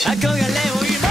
憧れを今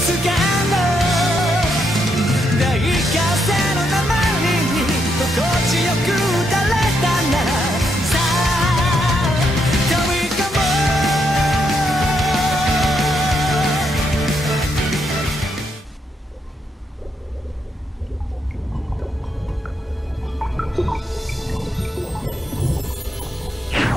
掴ん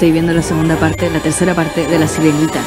Estoy viendo la segunda parte, la tercera parte de La Sirenita.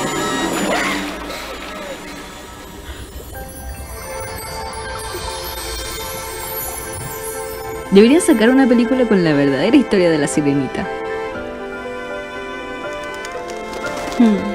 Deberían sacar una película con la verdadera historia de La Sirenita. Hmm.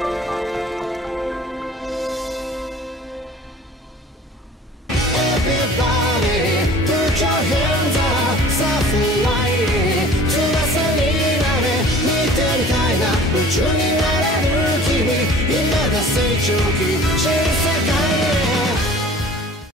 夢中になれる君。未だ成長期。新世界